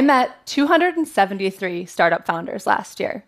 I met 273 startup founders last year,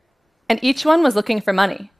and each one was looking for money.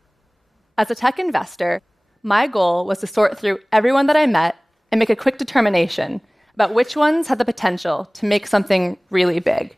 As a tech investor, my goal was to sort through everyone that I met and make a quick determination about which ones had the potential to make something really big.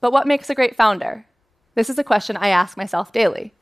But what makes a great founder? This is a question I ask myself daily.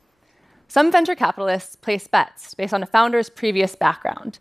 Some venture capitalists place bets based on a founder's previous background.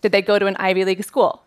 Did they go to an Ivy League school?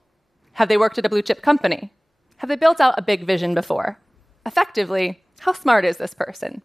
Have they worked at a blue chip company? Have they built out a big vision before? Effectively, how smart is this person?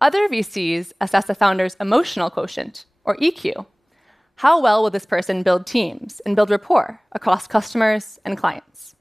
Other VCs assess a founder's emotional quotient, or EQ. How well will this person build teams and build rapport across customers and clients?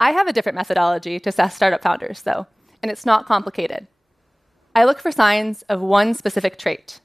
I have a different methodology to assess startup founders, though, and it's not complicated. I look for signs of one specific trait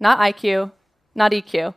not IQ, not EQ.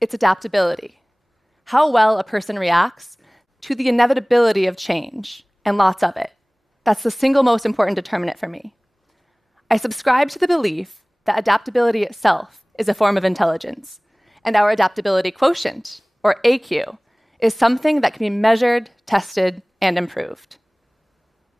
It's adaptability. How well a person reacts to the inevitability of change, and lots of it. That's the single most important determinant for me. I subscribe to the belief that adaptability itself is a form of intelligence, and our adaptability quotient, or AQ, is something that can be measured, tested, and improved.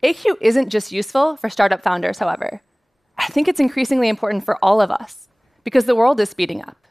AQ isn't just useful for startup founders, however. I think it's increasingly important for all of us because the world is speeding up.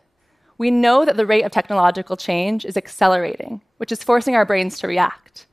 We know that the rate of technological change is accelerating, which is forcing our brains to react.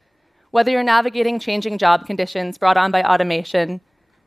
Whether you're navigating changing job conditions brought on by automation,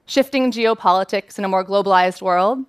shifting geopolitics in a more globalized world,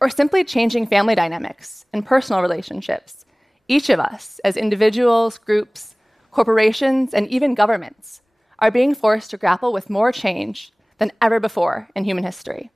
or simply changing family dynamics and personal relationships, each of us, as individuals, groups, corporations, and even governments, are being forced to grapple with more change than ever before in human history.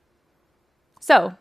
So,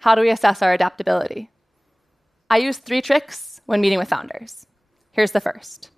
how do we assess our adaptability? I use three tricks when meeting with founders. Here's the first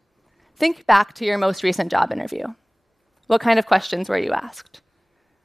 think back to your most recent job interview. What kind of questions were you asked?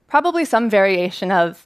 Probably some variation of,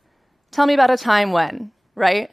tell me about a time when, right?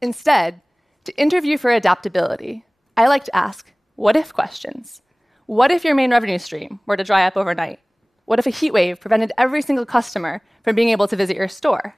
Instead, to interview for adaptability, I like to ask what if questions. What if your main revenue stream were to dry up overnight? What if a heat wave prevented every single customer from being able to visit your store?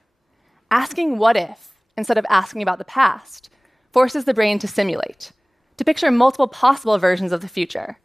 Asking what if instead of asking about the past forces the brain to simulate, to picture multiple possible versions of the future.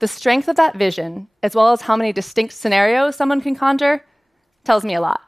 The strength of that vision, as well as how many distinct scenarios someone can conjure, tells me a lot.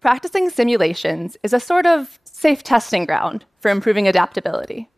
Practicing simulations is a sort of safe testing ground for improving adaptability.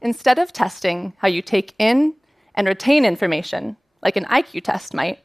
Instead of testing how you take in and retain information, like an IQ test might,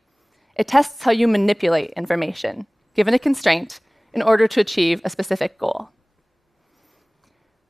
it tests how you manipulate information, given a constraint, in order to achieve a specific goal.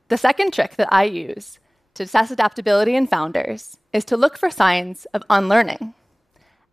The second trick that I use to assess adaptability in founders is to look for signs of unlearning.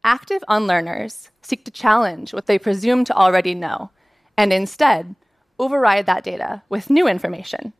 Active unlearners seek to challenge what they presume to already know and instead override that data with new information,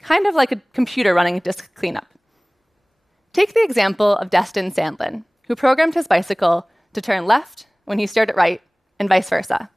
kind of like a computer running a disk cleanup. Take the example of Destin Sandlin, who programmed his bicycle to turn left when he steered it right, and vice versa.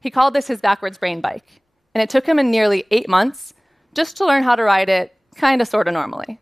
He called this his backwards brain bike, and it took him nearly eight months just to learn how to ride it kind of sort of normally.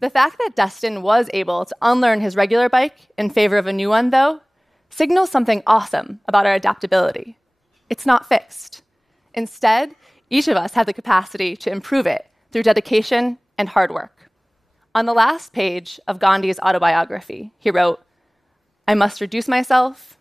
The fact that Destin was able to unlearn his regular bike in favor of a new one, though, signals something awesome about our adaptability. It's not fixed. Instead, each of us have the capacity to improve it through dedication and hard work. On the last page of Gandhi's autobiography, he wrote, I must reduce myself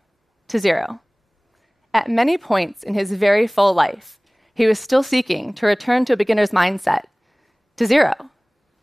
to zero. At many points in his very full life, he was still seeking to return to a beginner's mindset, to zero,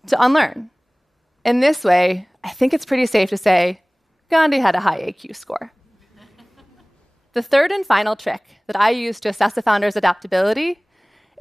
to unlearn. In this way, I think it's pretty safe to say Gandhi had a high AQ score. the third and final trick that I use to assess a founder's adaptability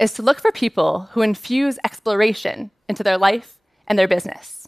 is to look for people who infuse exploration into their life and their business.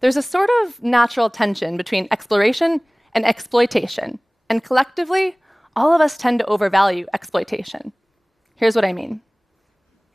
There's a sort of natural tension between exploration and exploitation, and collectively, all of us tend to overvalue exploitation. Here's what I mean.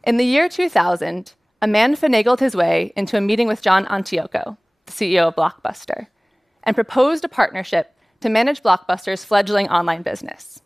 In the year 2000, a man finagled his way into a meeting with John Antioco, the CEO of Blockbuster, and proposed a partnership to manage Blockbuster's fledgling online business.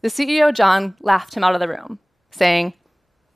The CEO, John, laughed him out of the room, saying,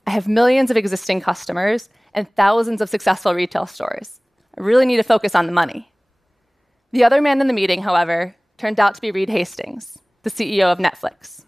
I have millions of existing customers and thousands of successful retail stores. I really need to focus on the money. The other man in the meeting, however, turned out to be Reed Hastings, the CEO of Netflix.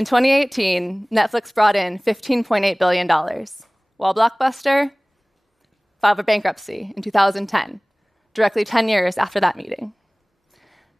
In 2018, Netflix brought in $15.8 billion, while Blockbuster filed for bankruptcy in 2010, directly 10 years after that meeting.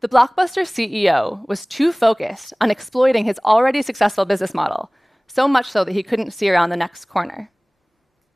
The Blockbuster CEO was too focused on exploiting his already successful business model, so much so that he couldn't see around the next corner.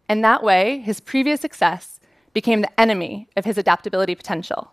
In that way, his previous success became the enemy of his adaptability potential.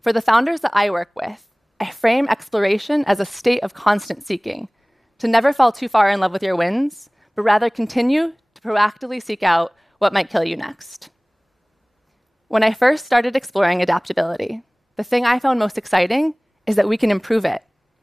For the founders that I work with, I frame exploration as a state of constant seeking, to never fall too far in love with your wins, but rather continue to proactively seek out what might kill you next. When I first started exploring adaptability, the thing I found most exciting is that we can improve it.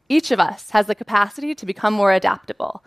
Each of us has the capacity to become more adaptable.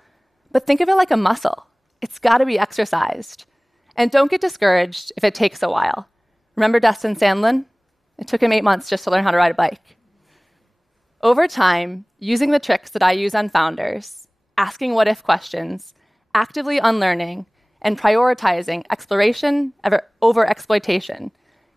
But think of it like a muscle. It's got to be exercised. And don't get discouraged if it takes a while. Remember Dustin Sandlin? It took him eight months just to learn how to ride a bike. Over time, using the tricks that I use on founders, asking what if questions, actively unlearning, and prioritizing exploration over exploitation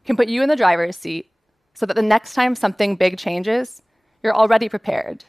can put you in the driver's seat so that the next time something big changes, you're already prepared.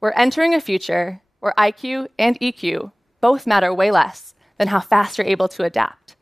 We're entering a future where IQ and EQ both matter way less than how fast you're able to adapt.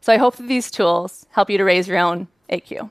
So I hope that these tools help you to raise your own AQ.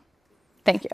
Thank you.